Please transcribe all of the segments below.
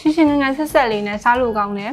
ရှင်းရှင်းငန်းငန်းဆက်ဆက်လေးနဲ့စားလို့ကောင်းတယ်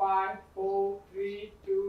five, four, three, two,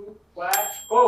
one, go.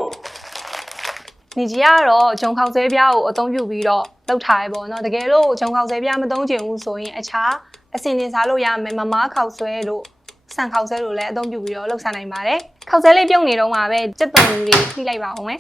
နေကြီးကတော့ဂျုံခေါက်ဆွဲပြားကိုအသုံးပြုပြီးတော့လောက်ထားရပေါ့နော်တကယ်လို့ဂျုံခေါက်ဆွဲပြားမသုံးချင်ဘူးဆိုရင်အခြားအစင်တင်စားလို့ရမယ်မမားခေါက်ဆွဲလို့ဆန်ခေါက်ဆွဲလို့လည်းအသုံးပြုပြီးတော့လှုပ်ရှားနိုင်ပါတယ်ခေါက်ဆွဲလေးပြုတ်နေတော့မှာပဲစက်သွန်ကြီးတွေထိလိုက်ပါအောင်မယ်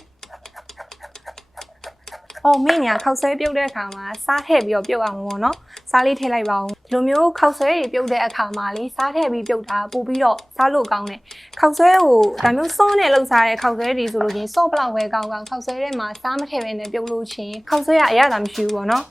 အော်မင်းညာခေါက်ဆွဲပြုတ်တဲ့အခါမှာစားထည့်ပြီးတော့ပြုတ်အောင်ပေါ့နော်စားလေးထည့်လိုက်ပါအောင်ဒီလိုမျိုးခေါက်ဆွဲတွေပြုတ်တဲ့အခါမှာလေစားထည့်ပြီးပြုတ်တာပို့ပြီးတော့စားလို့ကောင်းတယ်ခေါက်ဆွဲကိုဒါမျိုးစောနဲ့လှုပ်စားတဲ့ခေါက်ဆွဲတွေဆိုလို့ချင်းစော့ဘလောက်ပဲကောင်းကောင်းခေါက်ဆွဲထဲမှာစားမထည့်ဘဲနဲ့ပြုတ်လို့ချင်းခေါက်ဆွဲကအရသာမရှိဘူးပေါ့နော်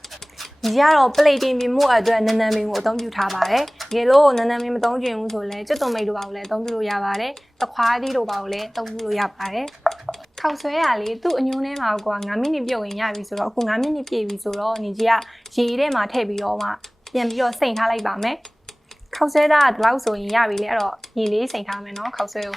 ဒီကတော့ပလေတင်ပြင်မှုအတွက်နန်းနန်းမင်းကိုအသုံးပြုထားပါတယ်။ဒီလိုနန်းနန်းမင်းမသုံးချင်ဘူးဆိုလည်းကျွတ်တုံမိတ်တို့ပါကိုလည်းအသုံးပြုလို့ရပါတယ်။တခွားသီးတို့ပါကိုလည်းအသုံးပြုလို့ရပါတယ်။ ခောက်ဆွဲရလေသူ့အညိုးထဲမှာကွာ9မိနစ်ပြုတ်ရင်ရပြီဆိုတော့အခု9မိနစ်ပြည့်ပြီဆိုတော့ညီကြီးကရေထဲမှာထည့်ပြီးတော့မှပြန်ပြီးတော့စိန်ထားလိုက်ပါမယ်။ခောက်ဆွဲတာကဒီလောက်ဆိုရင်ရပြီလေအဲ့တော့ရေလေးစိန်ထားမယ်နော်ခောက်ဆွဲကို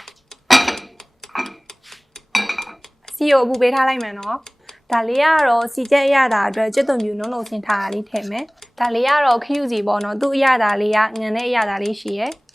စီကိုအပူပေးထားလိုက်မယ်နော်။ဒါလေးကတော့စီချက်အရတာအတွက်ကျွတ်တုံပြူနုံနုံဆင်ထားတာလေးထည့်မယ်။ဒါလေးကတော့ခရူစီပေါ့နော်။သူ့အရတာလေးကငံတဲ့အရတာလေးရှိရယ်။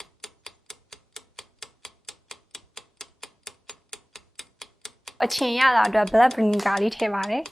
အချင်ရတာအတွက် black vinegar လေးထည့်ပါတယ်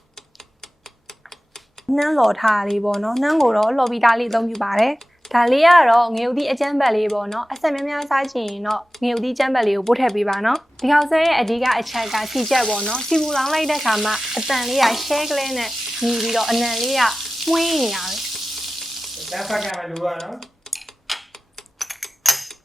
နှမ်းလော်ထားလေးပေါ့နော်နှမ်းကိုတော့လော်ပြီးသားလေးအသုံးပြုပါတယ်ဒါလေးကတော့ငရုတ်သီးအကျမ်းပတ်လေးပေါ့နော်အဆက်များများစားချင်ရင်တော့ငရုတ်သီးကျမ်းပတ်လေးကိုပို့ထည့်ပေးပါနော်ဒီကောင်ဆွဲရဲ့အဓိကအချက်ကစီချက်ပေါ့နော်စီပူလောင်းလိုက်တဲ့အခါမှာအတန်လေးက share ကလေးနဲ့ညီပြီးတော့အနံလေးကမှွေးနေရတယ်ဒါဖက်ကမှလိုရနော်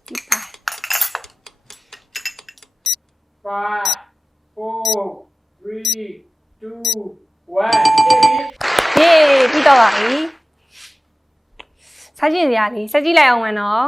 ဒီပါ Right. 4 3 2 1ရေးပြီးတော့ပါပြီစားကြည့်စရာလေးစားကြည့်လိုက်အောင်မယ်နော်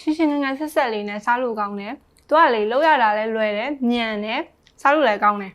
ရှင်ရှင်ငန်းငန်းဆက်ဆက်လေးနဲ့စားလို့ကောင်းတယ်။သူကလေလောက်ရတာလဲလွယ်တယ်၊ညံတယ်၊စားလို့လည်းကောင်းတယ်